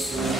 Christ.